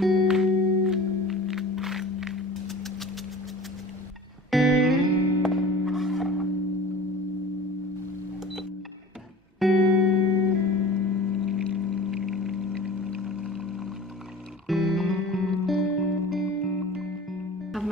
my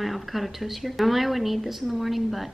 avocado toast here. Normally I wouldn't eat this in the morning, but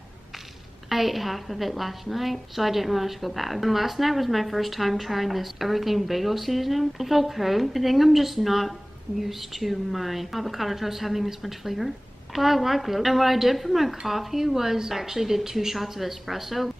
I ate half of it last night, so I didn't want it to go bad. And last night was my first time trying this everything bagel seasoning. It's okay. I think I'm just not used to my avocado toast having this much flavor. But I like it. And what I did for my coffee was I actually did two shots of espresso.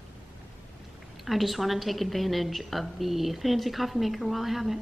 I just want to take advantage of the fancy coffee maker while I have it.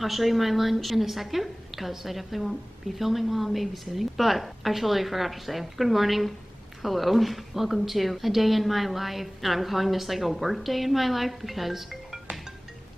I'll show you my lunch in a second because I definitely won't be filming while I'm babysitting. But I totally forgot to say good morning. Hello. Welcome to a day in my life. And I'm calling this like a work day in my life because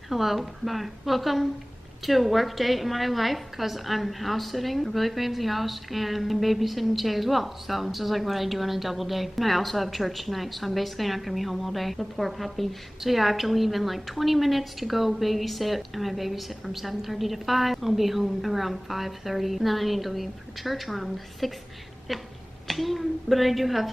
hello. Bye. Welcome to a work day in my life because I'm house sitting a really fancy house and I'm babysitting today as well. So this is like what I do on a double day. And I also have church tonight, so I'm basically not gonna be home all day. The poor puppy. So yeah, I have to leave in like 20 minutes to go babysit and I babysit from 7.30 to 5. I'll be home around 5.30 and then I need to leave for church around 6.15. But I do have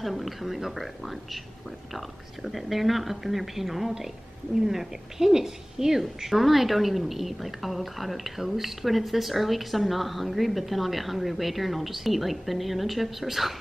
someone coming over at lunch for the dogs so that they're not up in their pen all day even though their pen is huge. Normally I don't even eat like avocado toast, but it's this early because I'm not hungry, but then I'll get hungry later and I'll just eat like banana chips or something.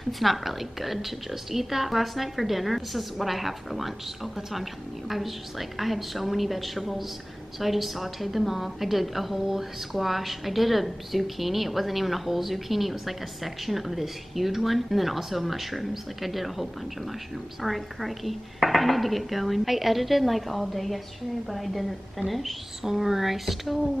It's not really good to just eat that. Last night for dinner, this is what I have for lunch. Oh, that's what I'm telling you. I was just like, I have so many vegetables so I just sauteed them all. I did a whole squash. I did a zucchini. It wasn't even a whole zucchini. It was like a section of this huge one. And then also mushrooms. Like I did a whole bunch of mushrooms. All right, crikey. I need to get going. I edited like all day yesterday, but I didn't finish. So I still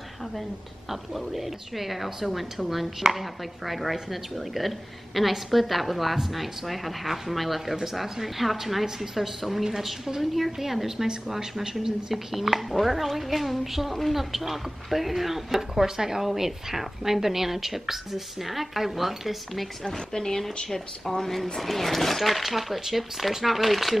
haven't uploaded. Yesterday I also went to lunch. They have like fried rice and it's really good. And I split that with last night. So I had half of my leftovers last night. Half tonight since there's so many vegetables in here. But yeah, there's my squash, mushrooms, and zucchini. Really good something to talk about. Of course, I always have my banana chips as a snack. I love this mix of banana chips, almonds, and dark chocolate chips. There's not really too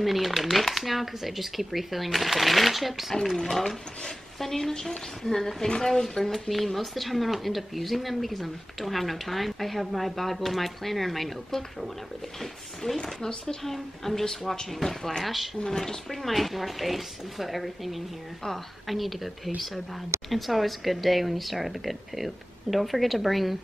many of the mix now because I just keep refilling my banana chips. I love banana chips. And then the things I always bring with me, most of the time I don't end up using them because I don't have no time. I have my Bible, my planner, and my notebook for whenever the kids sleep. Most of the time, I'm just watching The Flash. And then I just bring my North Face and put everything in here. Oh, I need to go poo so bad. It's always a good day when you start with a good poop. Don't forget to bring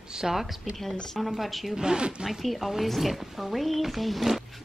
socks because I don't know about you, but my feet always get crazy.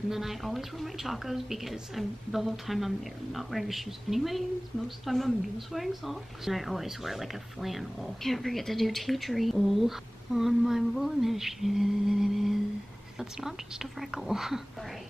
And then I always wear my chacos because I'm the whole time I'm there I'm not wearing shoes anyways. Most of the time I'm just wearing socks. And I always wear like a flannel. Can't forget to do tea tree on my blemishes. That's not just a freckle. Right.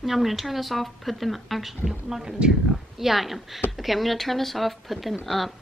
Now I'm gonna turn this off, put them, actually no, I'm not gonna turn it off. Yeah, I am. Okay, I'm gonna turn this off, put them up,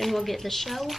and we'll get the show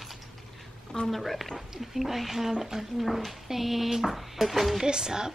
on the road. I think I have everything. Open this up,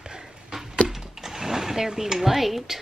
let there be light,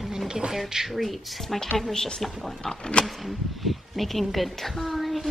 and then get their treats. My timer's just not going off. I'm making good time.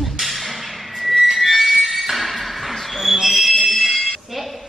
Sit.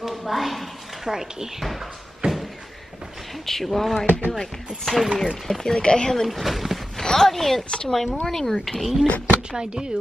Goodbye. Crikey. Chihuahua, I feel like it's so weird. I feel like I have an audience to my morning routine, which I do.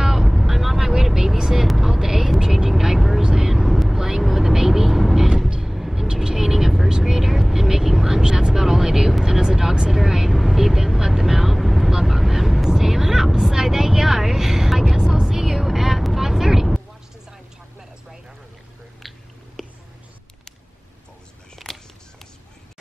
About. I'm on my way to babysit all day. I'm changing diapers and playing with a baby and entertaining a first grader and making lunch. That's about all I do. And as a dog sitter, I feed them, let them out, love on them, stay in the house. So there you go. I guess I'll see you at 5.30. Watch design to track metas, right?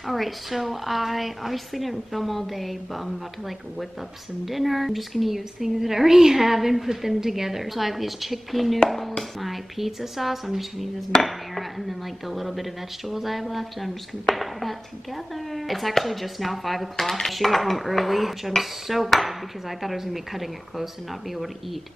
Alright, so I obviously didn't film all day, but I'm about to like whip up some dinner. I'm just gonna use things that I already have and put them together. So I have these chickpea noodles, my pizza sauce, I'm just gonna use this marinara, and then like the little bit of vegetables I have left, and I'm just gonna put all that together. It's actually just now five o'clock. She got home early, which I'm so glad because I thought I was gonna be cutting it close and not be able to eat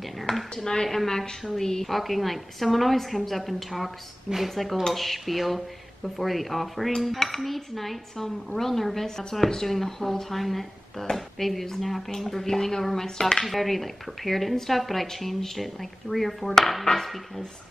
dinner. Tonight I'm actually talking like, someone always comes up and talks and gives like a little spiel before the offering. That's me tonight, so I'm real nervous. That's what I was doing the whole time that the baby was napping, reviewing over my stuff I already like prepared it and stuff, but I changed it like three or four times because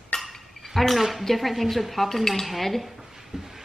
I don't know, different things would pop in my head.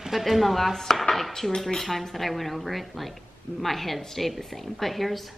But then the last like two or three times that I went over it, like my head stayed the same. But here's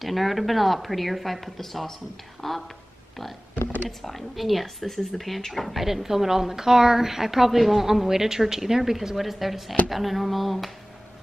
dinner. It would have been a lot prettier if I put the sauce on top but it's fine. And yes, this is the pantry. I didn't film it all in the car. I probably won't on the way to church either because what is there to say? On a normal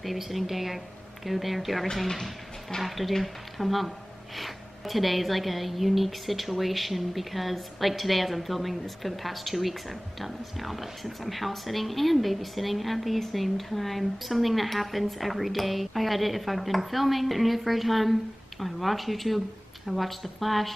babysitting day, I go there, do everything that I have to do, come home. Today is like a unique situation because like today as I'm filming this for the past two weeks I've done this now but since I'm house sitting and babysitting at the same time something that happens every day I edit if I've been filming in free time I watch YouTube I watch The Flash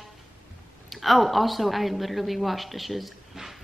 Oh, also, I literally wash dishes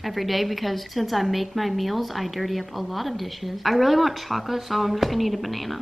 every day because since I make my meals, I dirty up a lot of dishes. I really want chocolate, so I'm just gonna eat a banana.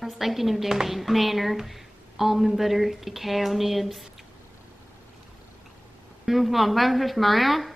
I was thinking of doing manor, almond butter, cacao nibs. I'm just gonna finish this banana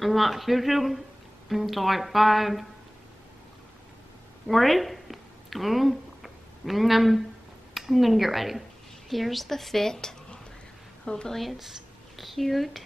and watch YouTube until like 5 40. Mm. And then I'm gonna get ready. Here's the fit. Hopefully it's cute.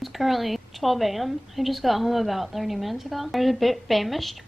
It's currently 12 a.m. I just got home about 30 minutes ago. I was a bit famished,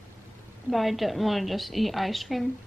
but I didn't want to just eat ice cream.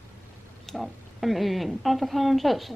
So I'm eating avocado toast.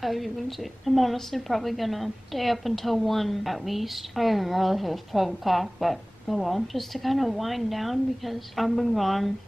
As you can see, I'm honestly probably gonna stay up until 1 at least. I didn't realize it was 12 o'clock, but oh well. Just to kind of wind down because I've been gone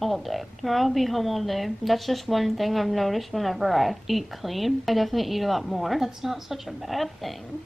all day. Tomorrow I'll be home all day. That's just one thing I've noticed whenever I eat clean. I definitely eat a lot more. That's not such a bad thing.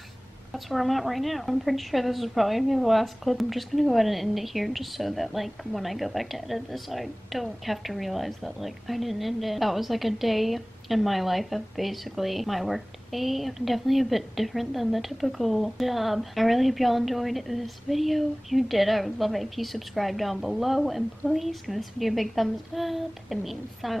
That's where I'm at right now. I'm pretty sure this is probably gonna be the last clip. I'm just gonna go ahead and end it here just so that like when I go back to edit this I don't have to realize that like I didn't end it. That was like a day in my life of basically my work day. Definitely a bit different than the typical job. I really hope y'all enjoyed this video. If you did, I would love it if you subscribe down below and please give this video a big thumbs up. It means so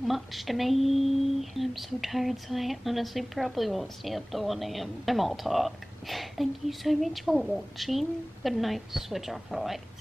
much to me. I'm so tired so I honestly probably won't stay up till 1 a.m. I'm all talk. Thank you so much for watching. Good night. Switch off the lights.